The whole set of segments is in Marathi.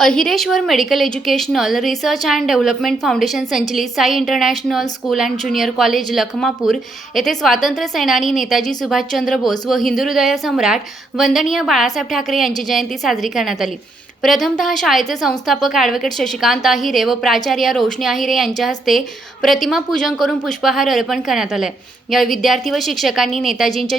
Ahireshwar medical educational research and development foundation संचलित Sai international school and junior college Lakhmapur येथे स्वातंत्र्य सेनानी नेताजी सुभाषचंद्र बोस व हिंदू हृदय सम्राट वंदनीय बाळासाहेब ठाकरे यांची जयंती साजरी करण्यात आली. प्रथमतः शाळेचे संस्थापक ॲडव्होकेट शशिकांत आहिरे व प्राचार्य रोशनी आहिरे यांच्या हस्ते प्रतिमा पूजन करून पुष्पहार अर्पण करण्यात आले या विद्यार्थी व शिक्षकांनी नेताजींच्या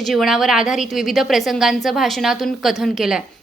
जीवनावर आधारित विविध प्रसंगांचं भाषणातून कथन केलं आहे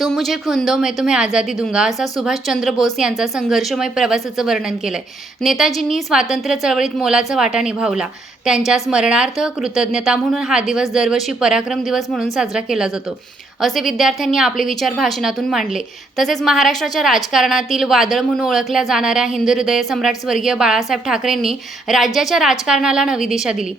तुम मुझे खुंदो मैं तुम्हें आझादी दूंगा असा सुभाषचंद्र बोस यांचा संघर्षमय प्रवासाचं वर्णन केलंय. नेताजींनी स्वातंत्र्य चळवळीत मोलाचा वाटा निभावला. त्यांच्या स्मरणार्थ कृतज्ञता म्हणून हा दिवस दरवर्षी पराक्रम दिवस म्हणून साजरा केला जातो. असे विद्यार्थ्यांनी आपले विचार भाषणातून मांडले. तसेच महाराष्ट्राच्या राजकारणातील वादळ म्हणून ओळखल्या जाणाऱ्या हिंदू हृदय सम्राट स्वर्गीय बाळासाहेब ठाकरेंनी राज्याच्या राजकारणाला नवी दिशा दिली.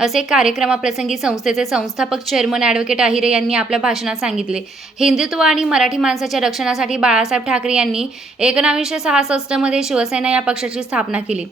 असे कार्यक्रमाप्रसंगी संस्थेचे संस्थापक चेअरमन ॲडव्होकेट आहिरे यांनी आपल्या भाषणात सांगितले. हिंदुत्व आणि मराठी माणसाच्या रक्षणासाठी बाळासाहेब ठाकरे यांनी एकोणावीसशे सहासष्टमध्ये शिवसेना या पक्षाची स्थापना केली.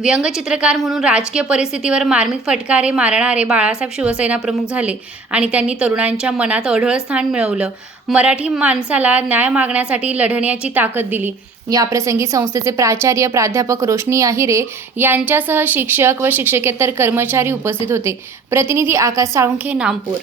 व्यंगचित्रकार म्हणून राजकीय परिस्थितीवर मार्मिक फटकारे मारणारे बाळासाहेब शिवसेना प्रमुख झाले आणि त्यांनी तरुणांच्या मनात अढळ स्थान मिळवलं. मराठी माणसाला न्याय मागण्यासाठी लढण्याची ताकद दिली. याप्रसंगी संस्थेचे प्राचार्य प्राध्यापक रोशनी आहिरे यांच्यासह शिक्षक व शिक्षकेतर कर्मचारी उपस्थित होते. प्रतिनिधी आकाश साळुंखे नामपूर.